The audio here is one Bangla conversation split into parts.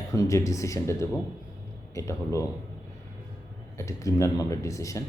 এখন যে ডিসিশনটা দেব, এটা হলো একটা ক্রিমিনাল মামলার ডিসিশন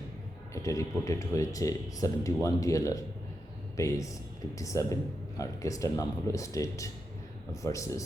এটা রিপোর্টেড হয়েছে seventy one DLR page fifty seven আর কেসটার নাম হলো state versus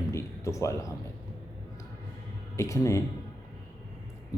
MD Tofael Ahmed. এখানে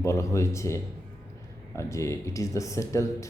বলা হয়েছে যে it is the settled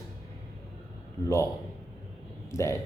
law that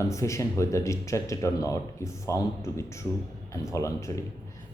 confession whether retracted or not, if found to be true and voluntary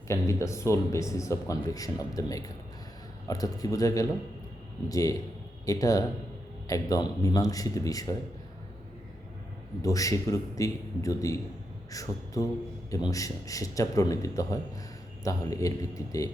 can be the sole basis of conviction of the maker. অর্থাৎ কী বোঝা গেল? যে এটা একদম মীমাংসিত বিষয়। দোষ স্বীকৃতি যদি সত্য এবং স্বে- স্বেচ্ছাপ্রণোদিত হয়, তাহলে এর ভিত্তিতে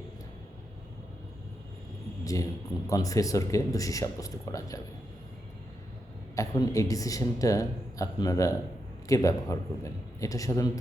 যে কনফেসরকে দোষী সাব্যস্ত করা যাবে। এখন এই ডিসিশনটা আপনারা কে ব্যবহার করবেন? এটা সাধারণত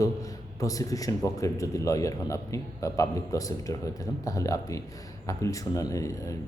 প্রসিকিউশন পক্ষের যদি লয়ার হন আপনি বা পাবলিক প্রসিকিউটর হয়ে থাকেন, তাহলে আপনি আপিল শুনানি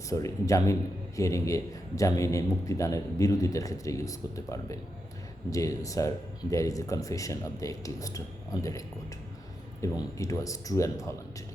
সরি জামিন হিয়ারিংয়ে জামিনে মুক্তিদানের বিরোধীদের ক্ষেত্রে ইউজ করতে পারবেন। যে sir there is a confession of the accused on the record এবং it was true and voluntary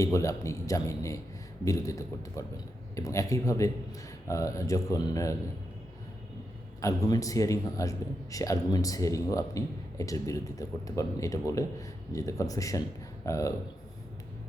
এই বলে আপনি জামিনে বিরোধিতা করতে পারবেন। এবং একইভাবে যখন আর্গুমেন্টস হিয়ারিং আসবে সে আর্গুমেন্টস হিয়ারিংও আপনি এটার বিরোধিতা করতে পারবেন। এটা বলে যে দ্য কনফেশন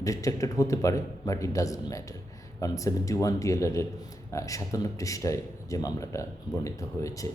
রিট্রাক্টেড হতে পারে বাট ইট ডাজন্ট ম্যাটার কারণ সেভেন্টি ওয়ান ডিএলআরের সাতান্ন পৃষ্ঠায় যে মামলাটা বর্ণিত হয়েছে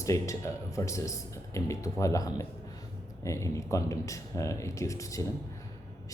state versus MD Tofael Ahmed ইনি কন্ডেমড একিউজড ছিলেন।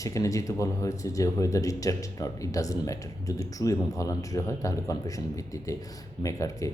সেখানে যেহেতু বলা হয়েছে যে whether retract not it doesn't matter যদি ট্রু এবং ভলান্টারি হয়, তাহলে কনফেশন ভিত্তিতে মেকারকে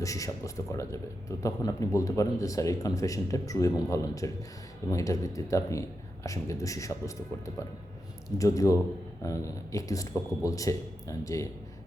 দোষী সাব্যস্ত করা যাবে। তো তখন আপনি বলতে পারেন যে, স্যার, এই কনফেশনটা ট্রু এবং ভলান্টারি এবং এটার ভিত্তিতে আপনি আসামিকে দোষী সাব্যস্ত করতে পারেন। যদিও একিউজড পক্ষ বলছে যে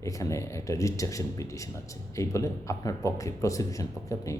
এখানে একটা রিট্রাকশন পিটিশন আছে। এই বলে আপনার পক্ষে প্রসিকিউশন পক্ষে আপনি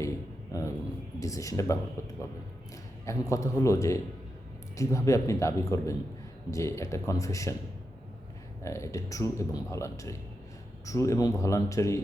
এই ডিসিশনটা ব্যবহার করতে পারবেন। এখন কথা হলো যে কীভাবে আপনি দাবি করবেন যে একটা কনফেশন এটা ট্রু এবং ভলান্টারি ট্রু এবং ভলান্টারি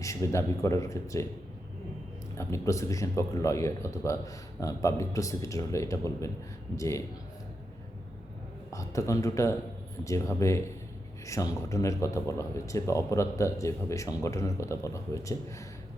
হিসেবে দাবি করার ক্ষেত্রে আপনি প্রসিকিউশন পক্ষের লয়ার অথবা পাবলিক প্রসিকিউটর হলে এটা বলবেন যে হত্যাকাণ্ডটা যেভাবে সংগঠনের কথা বলা হয়েছে বা অপরাধটা যেভাবে সংগঠনের কথা বলা হয়েছে,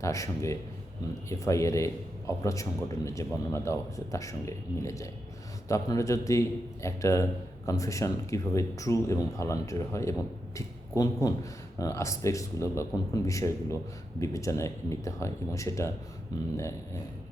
তার সঙ্গে এফআইআরে অপরাধ সংগঠনের যে বর্ণনা দেওয়া হয়েছে, তার সঙ্গে মিলে যায়। তো আপনারা যদি একটা কনফেশন কীভাবে ট্রু এবং ভলান্টারি হয় এবং ঠিক কোন কোন আসপেক্টসগুলো বা কোন কোন বিষয়গুলো বিবেচনায় নিতে হয় এবং সেটা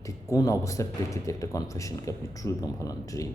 ঠিক কোন অবস্থার প্রেক্ষিতে একটা কনফেশনকে আপনি ট্রু এবং ভলান্টারি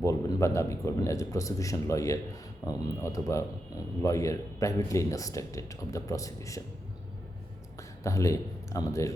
বলবেন বা দাবি করবেন অ্যাজ এ প্রসিকিউশন লয়ার অথবা lawyer privately instructed of the prosecution তাহলে আমাদের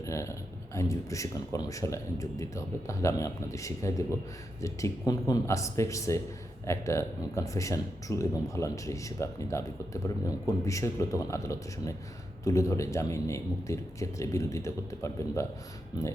আইনজীবী প্রশিক্ষণ কর্মশালায় যোগ দিতে হবে। তাহলে আমি আপনাদের শিখাই দেব যে ঠিক কোন কোন আসপেক্টসে একটা কনফেশন ট্রু এবং ভলান্টারি হিসেবে আপনি দাবি করতে পারবেন এবং কোন বিষয়গুলো তখন আদালতের সামনে তুলে ধরে জামিন জামিনে মুক্তির ক্ষেত্রে বিরোধিতা করতে পারবেন বা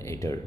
এটার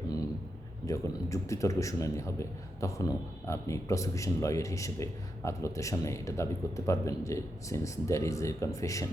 যখন যুক্তিতর্ক শুনানি হবে, তখনও আপনি প্রসিকিউশন লয়ার হিসেবে আদালতের সামনে এটা দাবি করতে পারবেন যে since there is a confession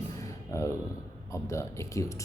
of the accused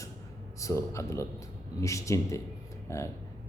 so আদালত নিশ্চিন্তে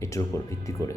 এটার উপর ভিত্তি করে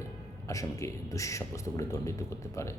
আসামিকে দোষী সাব্যস্ত করে দণ্ডিত করতে পারে।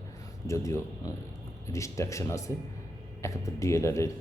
যদিও রিস্ট্রাকশন আছে। একাত্তর ডিএলআরের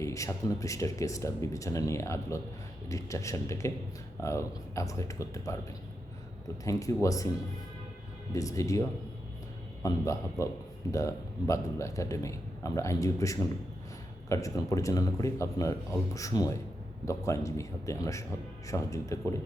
এই সাতান্ন পৃষ্ঠার কেসটা বিবেচনা নিয়ে আদালত রিস্ট্রাকশনটাকে অ্যাভয়েড করতে পারবেন। তো thank you watching this video on behalf of the Badulla academy আমরা আইনজীবী প্রশিক্ষণ কার্যক্রম পরিচালনা করি। আপনার অল্প সময়ে দক্ষ আইনজীবী হতে আমরা সহ- সহযোগিতা করি।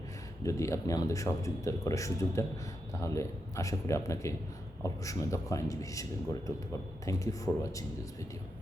যদি আপনি আমাদের সহযোগিতার করার সুযোগ দেন, তাহলে আশা করি আপনাকে অল্প সময়ে দক্ষ আইনজীবী হিসেবে গড়ে তুলতে পারব। Thank you for watching this video